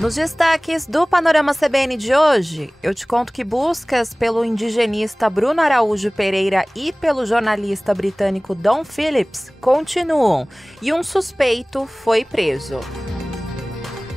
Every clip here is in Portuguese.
Nos destaques do Panorama CBN de hoje, eu te conto que buscas pelo indigenista Bruno Araújo Pereira e pelo jornalista britânico Don Phillips continuam e um suspeito foi preso.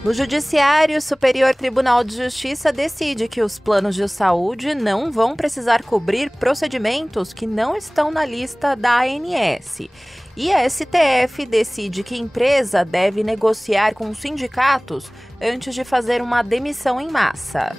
No Judiciário, o Superior Tribunal de Justiça decide que os planos de saúde não vão precisar cobrir procedimentos que não estão na lista da ANS. E a STF decide que empresa deve negociar com os sindicatos antes de fazer uma demissão em massa.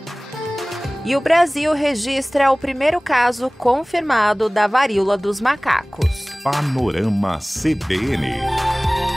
E o Brasil registra o primeiro caso confirmado da varíola dos macacos. Panorama CBN.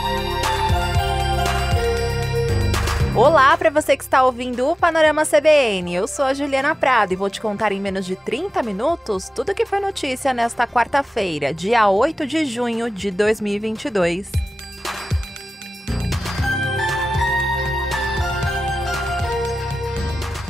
Olá para você que está ouvindo o Panorama CBN. Eu sou a Juliana Prado e vou te contar em menos de 30 minutos tudo o que foi notícia nesta quarta-feira, dia 8 de junho de 2022.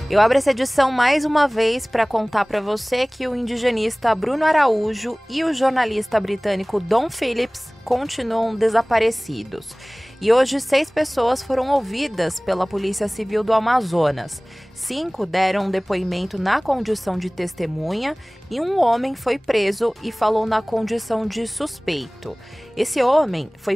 Eu abro essa edição mais uma vez para contar para você que o indigenista Bruno Araújo e o jornalista britânico Don Phillips continuam desaparecidos. E hoje, seis pessoas foram ouvidas pela Polícia Civil do Amazonas. Cinco deram um depoimento na condição de testemunha e um homem foi preso e falou na condição de suspeito. Esse homem foi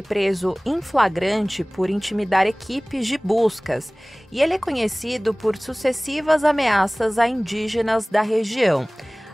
preso em flagrante por intimidar equipes de buscas e ele é conhecido por sucessivas ameaças a indígenas da região.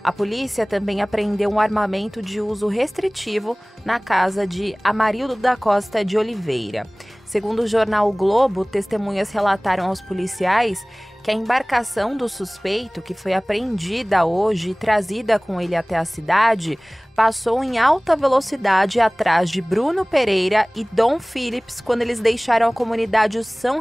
A polícia também apreendeu um armamento de uso restritivo na casa de Amarildo da Costa de Oliveira. Segundo o jornal o Globo, testemunhas relataram aos policiais que a embarcação do suspeito, que foi apreendida hoje e trazida com ele até a cidade, passou em alta velocidade atrás de Bruno Pereira e Dom Phillips quando eles deixaram a comunidade São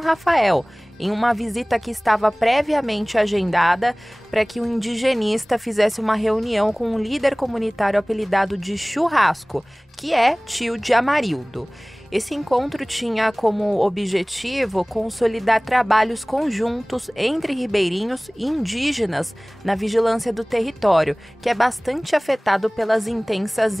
Rafael, em uma visita que estava previamente agendada para que o indigenista fizesse uma reunião com um líder comunitário apelidado de Churrasco, que é tio de Amarildo. Esse encontro tinha como objetivo consolidar trabalhos conjuntos entre ribeirinhos e indígenas na vigilância do território, que é bastante afetado pelas intensas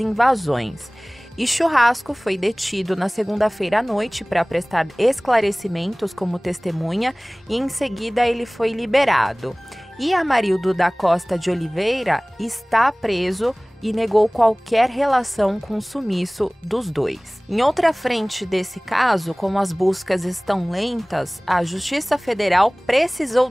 invasões. E Churrasco foi detido na segunda-feira à noite para prestar esclarecimentos como testemunha e em seguida ele foi liberado. E Amarildo da Costa de Oliveira está preso e negou qualquer relação com o sumiço dos dois. Em outra frente desse caso, como as buscas estão lentas, a Justiça Federal precisou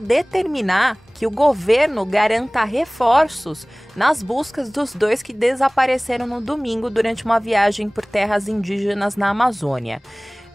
determinar que o governo garanta reforços nas buscas dos dois que desapareceram no domingo durante uma viagem por terras indígenas na Amazônia.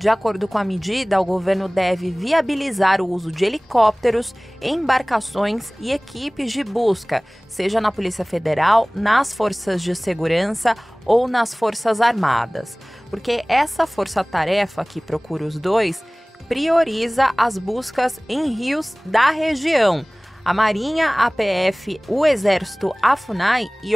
De acordo com a medida, o governo deve viabilizar o uso de helicópteros, embarcações e equipes de busca, seja na Polícia Federal, nas forças de segurança ou nas Forças Armadas. Porque essa força-tarefa que procura os dois prioriza as buscas em rios da região a Marinha, a PF, o Exército, a FUNAI e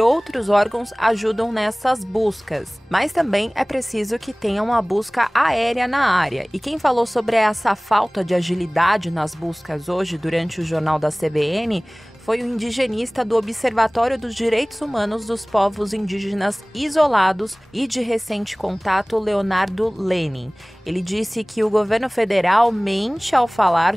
outros órgãos ajudam nessas buscas. Mas também é preciso que tenha uma busca aérea na área. E quem falou sobre essa falta de agilidade nas buscas hoje durante o jornal da CBN foi o indigenista do Observatório dos Direitos Humanos dos Povos Indígenas Isolados e de recente contato, Leonardo Lenin. Ele disse que o governo federal mente ao falar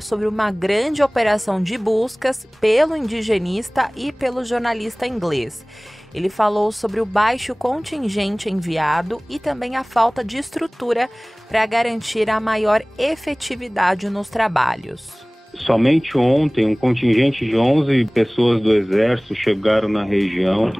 sobre uma grande operação de buscas pelo indigenista e pelo jornalista inglês. Ele falou sobre o baixo contingente enviado e também a falta de estrutura para garantir a maior efetividade nos trabalhos. Somente ontem, um contingente de 11 pessoas do Exército chegaram na região.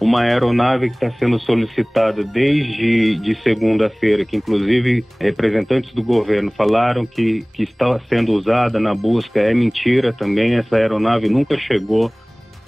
Uma aeronave que está sendo solicitada desde de segunda-feira, que inclusive representantes do governo falaram que, que está sendo usada na busca, é mentira também. Essa aeronave nunca chegou.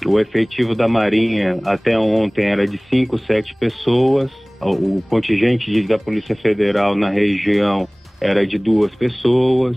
O efetivo da Marinha até ontem era de 5, 7 pessoas. O contingente da Polícia Federal na região era de duas pessoas.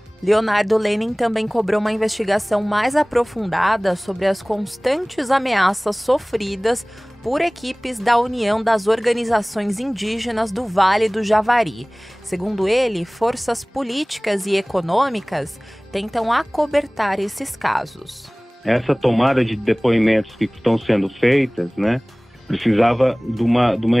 Leonardo Lenin também cobrou uma investigação mais aprofundada sobre as constantes ameaças sofridas por equipes da União das Organizações Indígenas do Vale do Javari. Segundo ele, forças políticas e econômicas tentam acobertar esses casos. Essa tomada de depoimentos que estão sendo feitas, né, precisava de uma, de uma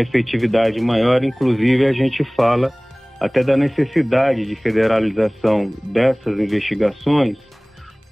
efetividade maior, inclusive a gente fala até da necessidade de federalização dessas investigações,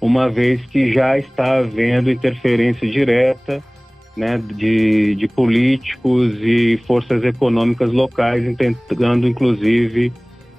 uma vez que já está havendo interferência direta né, de, de políticos e forças econômicas locais, tentando inclusive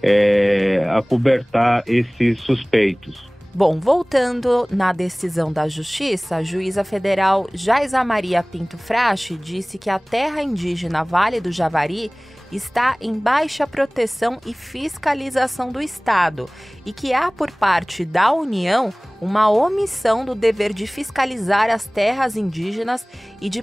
é, acobertar esses suspeitos. Bom, voltando na decisão da Justiça, a juíza federal Jaisa Maria Pinto Frache disse que a terra indígena Vale do Javari está em baixa proteção e fiscalização do Estado e que há por parte da União uma omissão do dever de fiscalizar as terras indígenas e de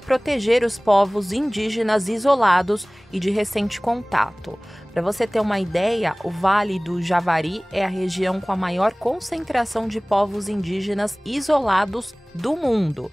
proteger os povos indígenas isolados e de recente contato. Para você ter uma ideia, o Vale do Javari é a região com a maior concentração de povos indígenas isolados do mundo.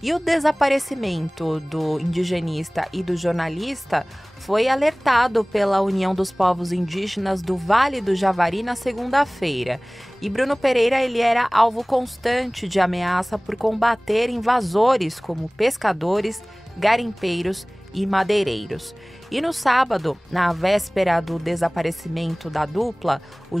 E o desaparecimento do indigenista e do jornalista foi alertado pela União dos Povos Indígenas do Vale do Javari na segunda-feira. E Bruno Pereira ele era alvo constante de ameaça por combater invasores como pescadores, garimpeiros e madeireiros. E no sábado, na véspera do desaparecimento da dupla, o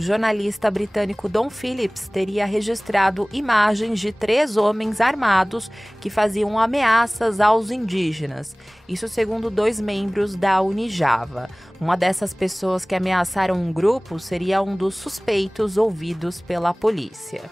jornalista britânico Don Phillips teria registrado imagens de três homens armados que faziam ameaças aos indígenas. Isso segundo dois membros da Unijava. Uma dessas pessoas que ameaçaram um grupo seria um dos suspeitos ouvidos pela polícia.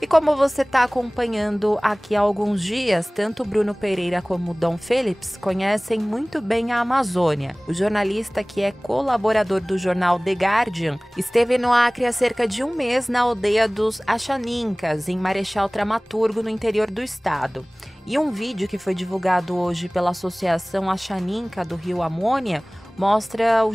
E como você está acompanhando aqui há alguns dias, tanto Bruno Pereira como Dom Phillips conhecem muito bem a Amazônia. O jornalista, que é colaborador do jornal The Guardian, esteve no Acre há cerca de um mês na aldeia dos Axanincas, em Marechal Tramaturgo, no interior do estado. E um vídeo que foi divulgado hoje pela Associação Axaninca do Rio Amônia mostra o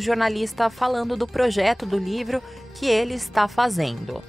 jornalista falando do projeto do livro que ele está fazendo.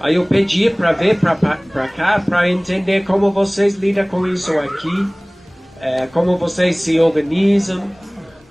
Aí eu pedi para ver para cá, para entender como vocês lidam com isso aqui, é, como vocês se organizam,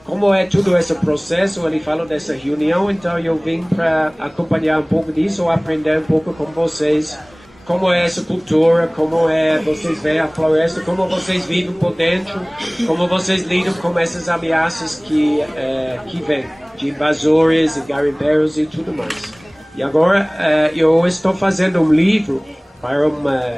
como é todo esse processo. Ele falou dessa reunião, então eu vim para acompanhar um pouco disso, aprender um pouco com vocês, como é essa cultura, como é vocês veem a floresta, como vocês vivem por dentro, como vocês lidam com essas ameaças que, é, que vêm, de invasores, garimpeiros e tudo mais. E agora uh, eu estou fazendo um livro para uma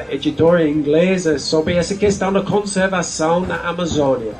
editora inglesa sobre essa questão da conservação na Amazônia.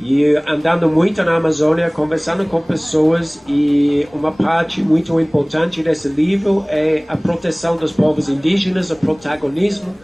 E andando muito na Amazônia, conversando com pessoas, e uma parte muito importante desse livro é a proteção dos povos indígenas, o protagonismo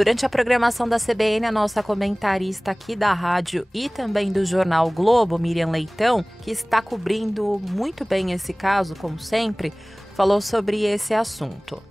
Durante a programação da CBN, a nossa comentarista aqui da rádio e também do jornal Globo, Miriam Leitão, que está cobrindo muito bem esse caso, como sempre, falou sobre esse assunto.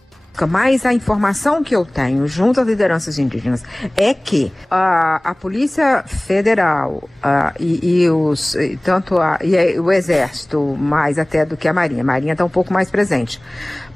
Mas a informação que eu tenho junto às lideranças indígenas é que a, a Polícia Federal a, e, e, os, tanto a, e o Exército, mais até do que a Marinha, a Marinha está um pouco mais presente,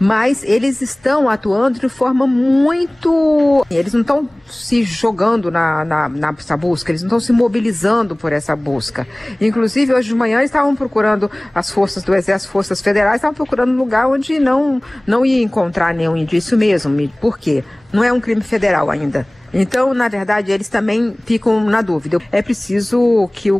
mas eles estão atuando de forma muito. Eles não estão se jogando na, na, nessa busca, eles não estão se mobilizando por essa busca. Inclusive, hoje de manhã estavam procurando as forças do Exército, forças federais, estavam procurando um lugar onde não, não ia encontrar nenhum indício mesmo. Por quê? Não é um crime federal ainda. Então, na verdade, eles também ficam na dúvida. É preciso que o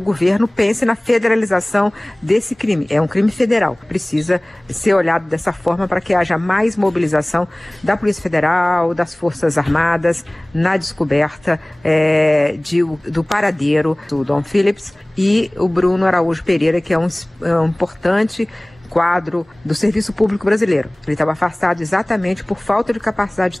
governo pense na federalização desse crime. É um crime federal. Precisa ser olhado dessa forma para que haja mais mobilização da Polícia Federal, das Forças Armadas, na descoberta é, de, do paradeiro do Dom Phillips e o Bruno Araújo Pereira, que é um, é um importante quadro do Serviço Público Brasileiro. Ele estava afastado exatamente por falta de capacidade de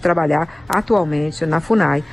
trabalhar atualmente na FUNAI.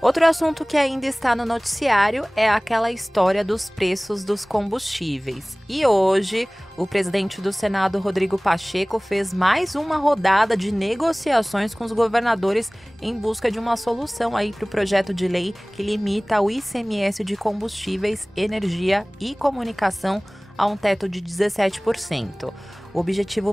Outro assunto que ainda está no noticiário é aquela história dos preços dos combustíveis. E hoje, o presidente do Senado, Rodrigo Pacheco, fez mais uma rodada de negociações com os governadores em busca de uma solução aí para o projeto de lei que limita o ICMS de combustíveis, energia e comunicação a um teto de 17%. O objetivo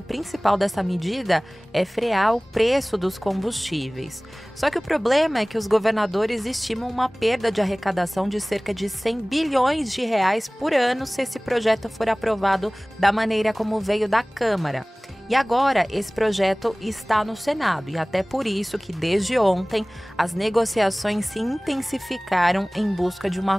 principal dessa medida é frear o preço dos combustíveis. Só que o problema é que os governadores estimam uma perda de arrecadação de cerca de 100 bilhões de reais por ano se esse projeto for aprovado da maneira como veio da Câmara. E agora esse projeto está no Senado e até por isso que desde ontem as negociações se intensificaram em busca de uma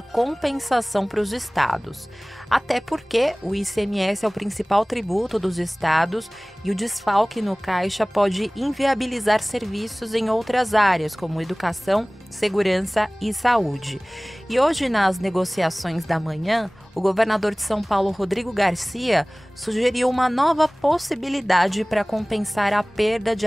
compensação para os estados. Até porque o ICMS é o principal tributo dos estados e o desfalque no caixa pode inviabilizar serviços em outras áreas, como educação, segurança e saúde. E hoje, nas negociações da manhã, o governador de São Paulo, Rodrigo Garcia, sugeriu uma nova possibilidade para compensar a perda de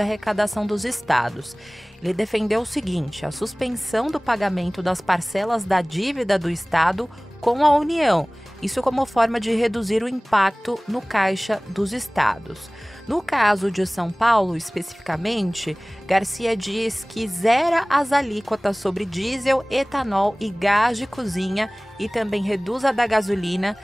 arrecadação dos estados. Ele defendeu o seguinte: a suspensão do pagamento das parcelas da dívida do Estado com a União, isso como forma de reduzir o impacto no caixa dos estados. No caso de São Paulo, especificamente, Garcia diz que zera as alíquotas sobre diesel, etanol e gás de cozinha e também reduz a da gasolina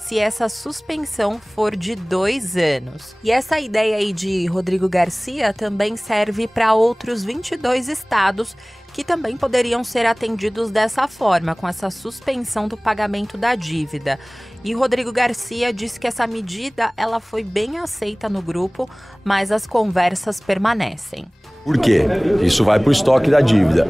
se essa suspensão for de dois anos. E essa ideia aí de Rodrigo Garcia também serve para outros 22 estados que também poderiam ser atendidos dessa forma, com essa suspensão do pagamento da dívida. E Rodrigo Garcia disse que essa medida ela foi bem aceita no grupo, mas as conversas permanecem. Por quê? Isso vai para o estoque da dívida.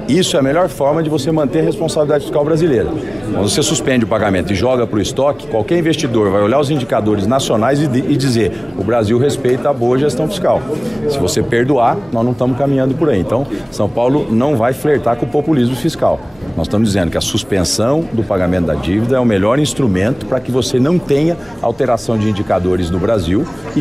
Isso é a melhor forma de você manter a responsabilidade fiscal brasileira. Quando você suspende o pagamento e joga para o estoque, qualquer investidor vai olhar os indicadores nacionais e, e, dizer o Brasil respeita a boa gestão fiscal. Se você perdoar, nós não estamos caminhando por aí. Então, São Paulo não vai flertar com o populismo fiscal. Nós estamos dizendo que a suspensão do pagamento da dívida é o melhor instrumento para que você não tenha alteração de indicadores no Brasil e,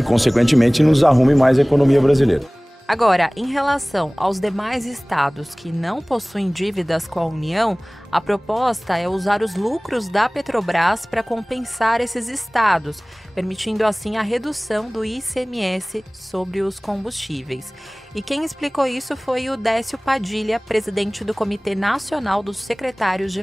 consequentemente, não desarrume mais a economia brasileira. Agora, em relação aos demais estados que não possuem dívidas com a União, a proposta é usar os lucros da Petrobras para compensar esses estados, permitindo assim a redução do ICMS sobre os combustíveis. E quem explicou isso foi o Décio Padilha, presidente do Comitê Nacional dos Secretários de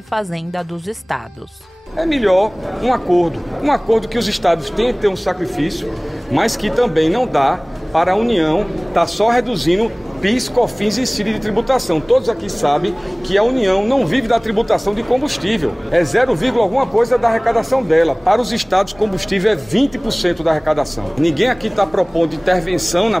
Fazenda dos Estados. É melhor um acordo, um acordo que os estados tenham que ter um sacrifício, mas que também não dá para a União está só reduzindo PIS, COFINS e CID de tributação. Todos aqui sabem que a União não vive da tributação de combustível. É 0, alguma coisa da arrecadação dela. Para os estados, combustível é 20% da arrecadação. Ninguém aqui está propondo intervenção na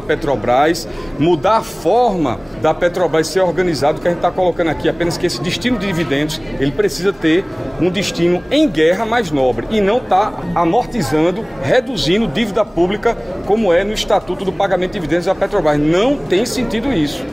Petrobras, mudar a forma da Petrobras ser organizada. O que a gente está colocando aqui apenas que esse destino de dividendos ele precisa ter um destino em guerra mais nobre e não está amortizando, reduzindo dívida pública como é no Estatuto do Pagamento de Dividendos da Petrobras. Não tem sentido isso.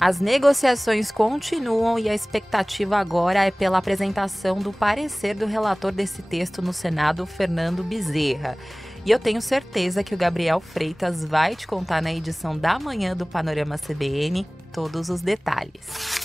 As negociações continuam e a expectativa agora é pela apresentação do parecer do relator desse texto no Senado, Fernando Bezerra. E eu tenho certeza que o Gabriel Freitas vai te contar na edição da manhã do Panorama CBN todos os detalhes.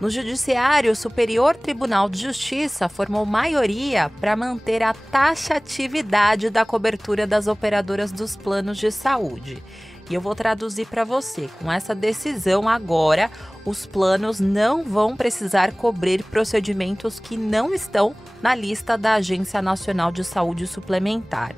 No Judiciário, o Superior Tribunal de Justiça formou maioria para manter a taxatividade da cobertura das operadoras dos planos de saúde. E eu vou traduzir para você. Com essa decisão agora, os planos não vão precisar cobrir procedimentos que não estão na lista da Agência Nacional de Saúde Suplementar.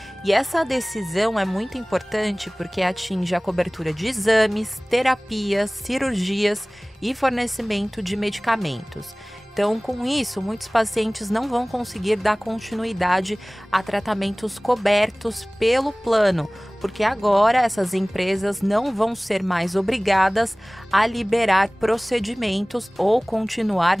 E essa decisão é muito importante porque atinge a cobertura de exames, terapias, cirurgias e fornecimento de medicamentos. Então, com isso, muitos pacientes não vão conseguir dar continuidade a tratamentos cobertos pelo plano, porque agora essas empresas não vão ser mais obrigadas a liberar procedimentos ou continuar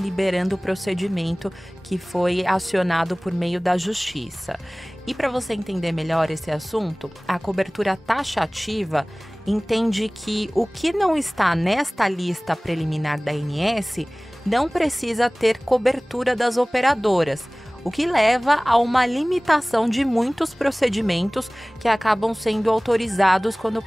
liberando o procedimento que foi acionado por meio da justiça. E para você entender melhor esse assunto, a cobertura taxativa entende que o que não está nesta lista preliminar da ANS não precisa ter cobertura das operadoras, o que leva a uma limitação de muitos procedimentos que acabam sendo autorizados quando o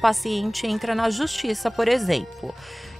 paciente entra na justiça, por exemplo.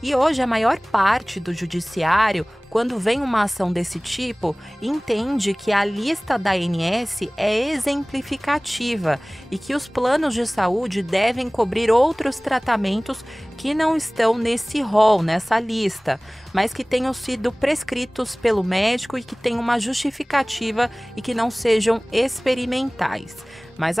E hoje a maior parte do judiciário, quando vem uma ação desse tipo, entende que a lista da ANS é exemplificativa e que os planos de saúde devem cobrir outros tratamentos que não estão nesse rol, nessa lista, mas que tenham sido prescritos pelo médico e que tenham uma justificativa e que não sejam experimentais. Mas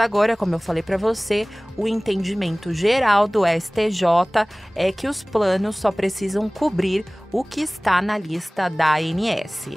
agora, como eu falei para você, o entendimento geral do STJ é que os planos só precisam cobrir o que está na lista da ANS.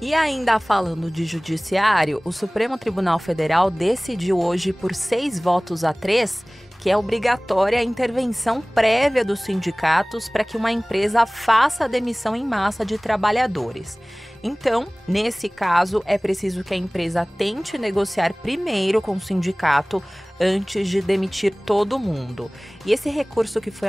E ainda falando de judiciário, o Supremo Tribunal Federal decidiu hoje, por seis votos a três, que é obrigatória a intervenção prévia dos sindicatos para que uma empresa faça a demissão em massa de trabalhadores. Então, nesse caso, é preciso que a empresa tente negociar primeiro com o sindicato antes de demitir todo mundo. E esse recurso que foi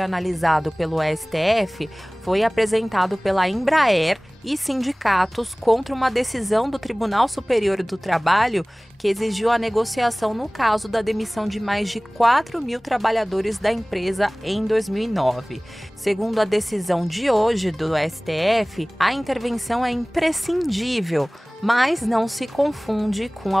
analisado pelo STF foi apresentado pela Embraer e sindicatos contra uma decisão do Tribunal Superior do Trabalho que exigiu a negociação no caso da demissão de mais de 4 mil trabalhadores da empresa em 2009. Segundo a decisão de hoje do STF, a intervenção é imprescindível mas não se confunde com a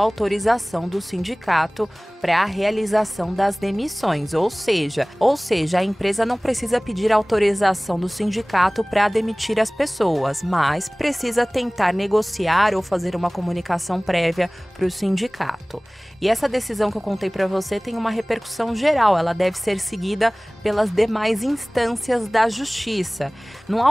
autorização do sindicato para a realização das demissões, ou seja, ou seja, a empresa não precisa pedir autorização do sindicato para demitir as pessoas, mas precisa tentar negociar ou fazer uma comunicação prévia para o sindicato. E essa decisão que eu contei para você tem uma repercussão geral, ela deve ser seguida pelas demais instâncias da justiça. Não há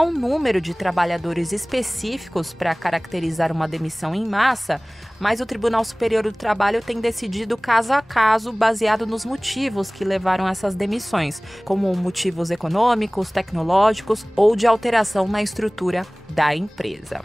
um número de trabalhadores específicos para caracterizar uma demissão em massa, mas o Tribunal Superior do Trabalho tem decidido caso a caso baseado nos motivos que levaram essas demissões, como motivos econômicos, tecnológicos ou de alteração na estrutura da empresa.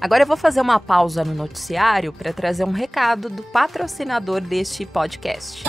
Agora eu vou fazer uma pausa no noticiário para trazer um recado do patrocinador deste podcast.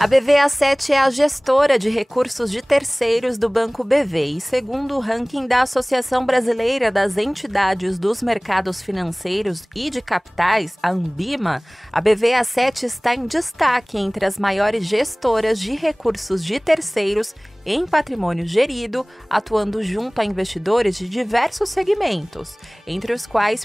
A BVA7 é a gestora de recursos de terceiros do Banco BV e, segundo o ranking da Associação Brasileira das Entidades dos Mercados Financeiros e de Capitais, a Ambima, a BVA7 está em destaque entre as maiores gestoras de recursos de terceiros em patrimônio gerido, atuando junto a investidores de diversos segmentos, entre os quais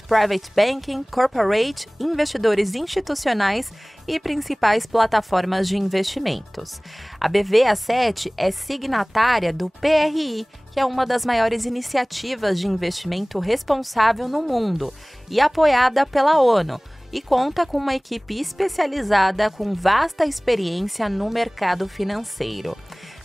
private banking, corporate, investidores institucionais e principais plataformas de investimentos. A BVA7 é signatária do PRI, que é uma das maiores iniciativas de investimento responsável no mundo e apoiada pela ONU e conta com uma equipe especializada com vasta experiência no mercado financeiro.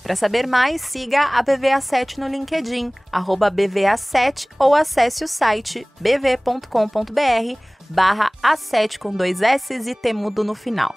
Para saber mais, siga a BVA7 no LinkedIn, BVA7 ou acesse o site bv.com.br barra A7 com dois S e temudo no final.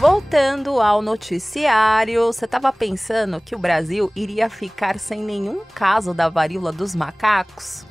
Voltando ao noticiário, você estava pensando que o Brasil iria ficar sem nenhum caso da varíola dos macacos?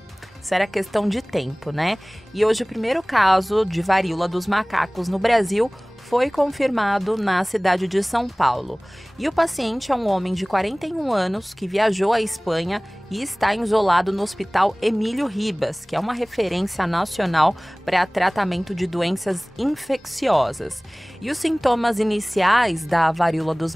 Era questão de tempo, né? E hoje o primeiro caso de varíola dos macacos no Brasil foi confirmado na cidade de São Paulo. E o paciente é um homem de 41 anos que viajou à Espanha e está isolado no Hospital Emílio Ribas, que é uma referência nacional para tratamento de doenças infecciosas. E os sintomas iniciais da varíola dos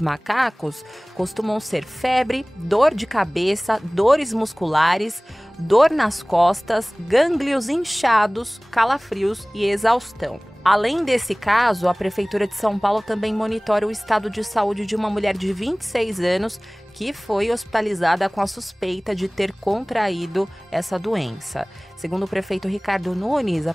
macacos costumam ser febre, dor de cabeça, dores musculares, dor nas costas, gânglios inchados, calafrios e exaustão. Além desse caso, a Prefeitura de São Paulo também monitora o estado de saúde de uma mulher de 26 anos que foi hospitalizada com a suspeita de ter contraído essa doença. Segundo o prefeito Ricardo Nunes, a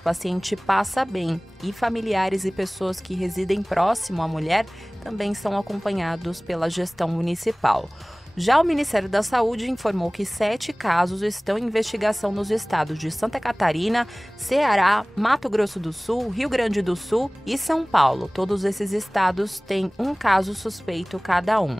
paciente passa bem e familiares e pessoas que residem próximo à mulher também são acompanhados pela gestão municipal. Já o Ministério da Saúde informou que sete casos estão em investigação nos estados de Santa Catarina, Ceará, Mato Grosso do Sul, Rio Grande do Sul e São Paulo. Todos esses estados têm um caso suspeito cada um.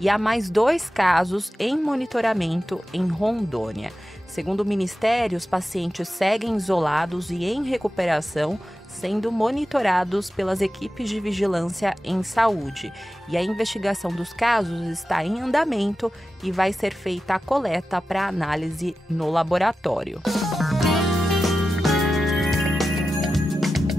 E há mais dois casos em monitoramento em Rondônia. Segundo o Ministério, os pacientes seguem isolados e em recuperação, sendo monitorados pelas equipes de vigilância em saúde. E a investigação dos casos está em andamento e vai ser feita a coleta para análise no laboratório.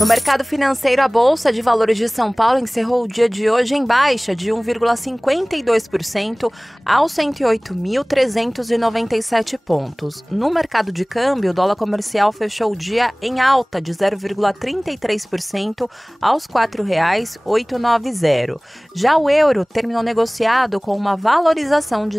No mercado financeiro, a Bolsa de Valores de São Paulo encerrou o dia de hoje em baixa de 1,52% aos 108.397 pontos. No mercado de câmbio, o dólar comercial fechou o dia em alta de 0,33% aos R$ 4,890. Já o euro terminou negociado com uma valorização de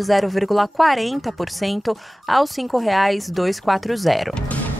0,40% aos R$ 5,240.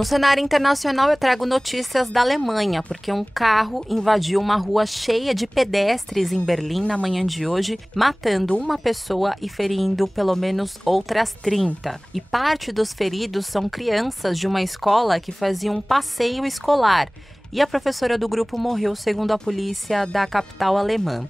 No cenário internacional, eu trago notícias da Alemanha, porque um carro invadiu uma rua cheia de pedestres em Berlim na manhã de hoje, matando uma pessoa e ferindo pelo menos outras 30. E parte dos feridos são crianças de uma escola que faziam um passeio escolar. E a professora do grupo morreu, segundo a polícia da capital alemã.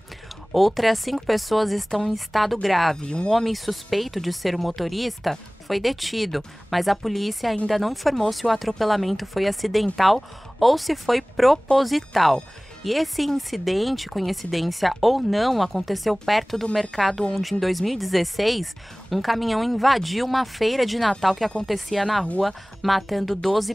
Outras cinco pessoas estão em estado grave. Um homem suspeito de ser o motorista foi detido, mas a polícia ainda não informou se o atropelamento foi acidental ou se foi proposital. E esse incidente, coincidência ou não, aconteceu perto do mercado onde, em 2016, um caminhão invadiu uma feira de Natal que acontecia na rua, matando 12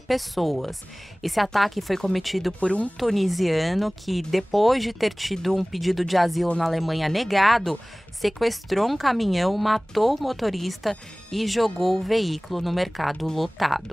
pessoas. Esse ataque foi cometido por um tunisiano que, depois de ter tido um pedido de asilo na Alemanha negado, sequestrou um caminhão, matou o motorista e jogou o veículo no mercado lotado.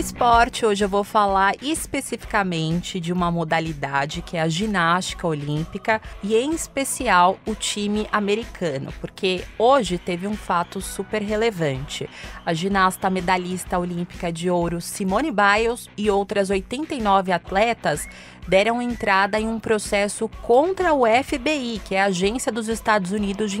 Esporte, hoje eu vou falar especificamente de uma modalidade que é a ginástica olímpica e, em especial, o time americano, porque hoje teve um fato super relevante. A ginasta medalhista olímpica de ouro Simone Biles e outras 89 atletas deram entrada em um processo contra o FBI, que é a Agência dos Estados Unidos de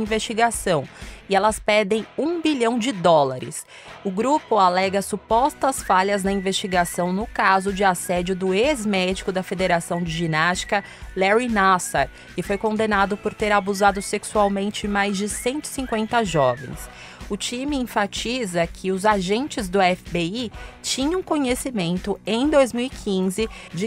Investigação, e elas pedem um bilhão de dólares. O grupo alega supostas falhas na investigação no caso de assédio do ex-médico da Federação de Ginástica, Larry Nassar, e foi condenado por ter abusado sexualmente mais de 150 jovens. O time enfatiza que os agentes do FBI tinham conhecimento em 2015 de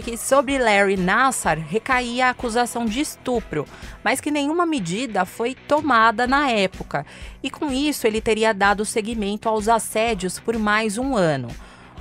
que sobre Larry Nassar recaía a acusação de estupro, mas que nenhuma medida foi tomada na época, e com isso ele teria dado seguimento aos assédios por mais um ano.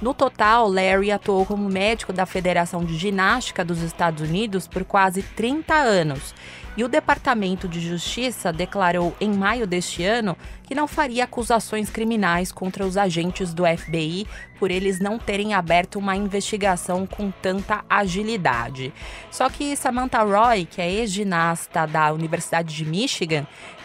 No total, Larry atuou como médico da Federação de Ginástica dos Estados Unidos por quase 30 anos e o Departamento de Justiça declarou em maio deste ano que não faria acusações criminais contra os agentes do FBI por eles não terem aberto uma investigação com tanta agilidade. Só que Samantha Roy, que é ex-ginasta da Universidade de Michigan,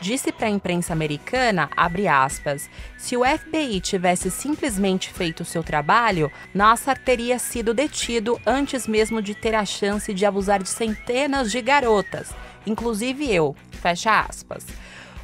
disse para a imprensa americana, aspas, se o FBI tivesse simplesmente feito seu trabalho, Nassar teria sido detido antes mesmo de ter a chance de abusar de centenas de garotas inclusive eu. Fecha aspas.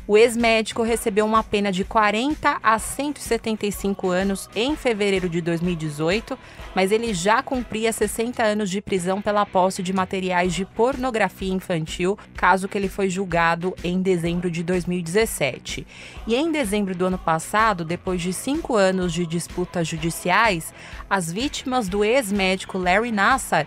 O ex-médico recebeu uma pena de 40 a 175 anos em fevereiro de 2018, mas ele já cumpria 60 anos de prisão pela posse de materiais de pornografia infantil, caso que ele foi julgado em dezembro de 2017. E em dezembro do ano passado, depois de cinco anos de disputas judiciais, as vítimas do ex-médico Larry Nassar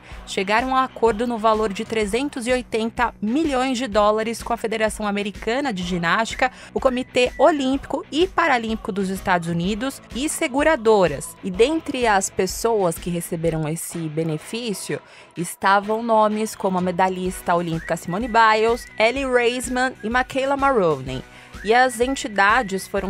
chegaram a acordo no valor de 380 milhões de dólares com a Federação Americana de Ginástica, o Comitê Olímpico e Paralímpico dos Estados Unidos e seguradoras. E dentre as pessoas que receberam esse benefício estavam nomes como a medalhista olímpica Simone Biles, Ellie Raisman e Michaela Maroney. E as entidades foram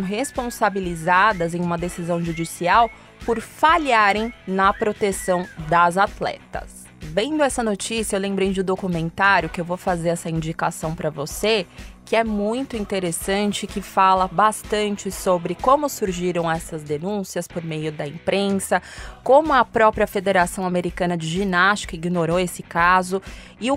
responsabilizadas em uma decisão judicial por falharem na proteção das atletas. Vendo essa notícia, eu lembrei de um documentário que eu vou fazer essa indicação para você, que é muito interessante, que fala bastante sobre como surgiram essas denúncias por meio da imprensa, como a própria Federação Americana de Ginástica ignorou esse caso e o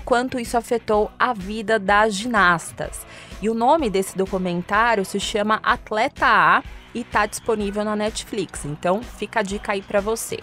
quanto isso afetou a vida das ginastas. E o nome desse documentário se chama Atleta A e está disponível na Netflix. Então fica a dica aí para você.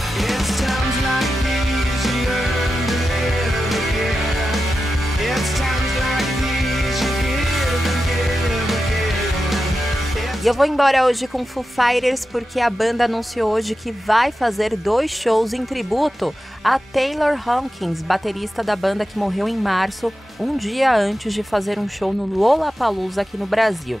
E eu vou embora hoje com Foo Fighters porque a banda anunciou hoje que vai fazer dois shows em tributo a Taylor Hawkins, baterista da banda que morreu em março, um dia antes de fazer um show no Lollapalooza aqui no Brasil.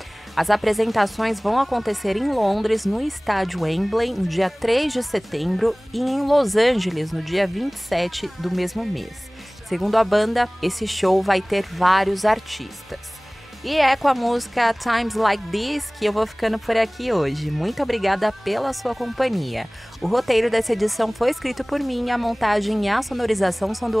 As apresentações vão acontecer em Londres, no estádio Wembley, no dia 3 de setembro, e em Los Angeles, no dia 27 do mesmo mês. Segundo a banda, esse show vai ter vários artistas. E é com a música Times Like This que eu vou ficando por aqui hoje. Muito obrigada pela sua companhia. O roteiro dessa edição foi escrito por mim, a montagem e a sonorização são do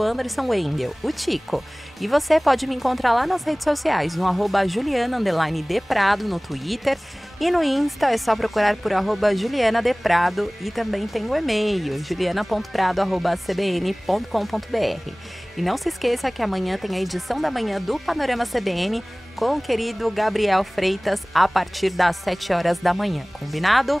Anderson Wendel, o Tico. E você pode me encontrar lá nas redes sociais, no arroba Juliana Deprado no Twitter e no Insta é só procurar por arroba Juliana Deprado e também tem o e-mail juliana.prado.cbn.com.br. E não se esqueça que amanhã tem a edição da manhã do Panorama CBN com o querido Gabriel Freitas a partir das 7 horas da manhã. Combinado?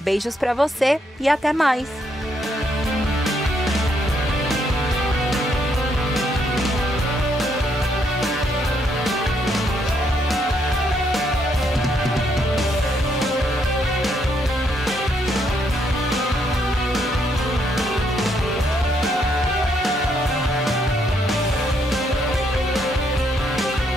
Beijos para você e até mais!